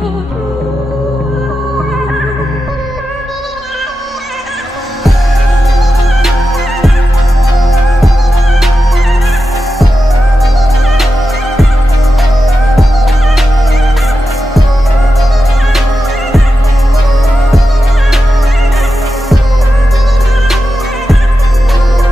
Oh,